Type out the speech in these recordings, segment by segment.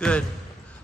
Good.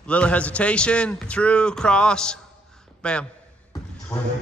Little hesitation, through, cross, bam.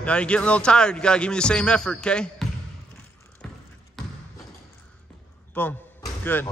Now you're getting a little tired. You gotta give me the same effort, okay? Boom. Good.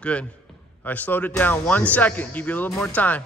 Good. I slowed it down one second. Give you a little more time.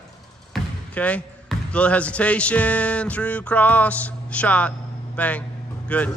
Okay? Little hesitation, through, cross, shot, bang. Good.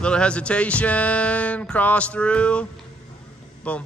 Little hesitation, cross through, boom.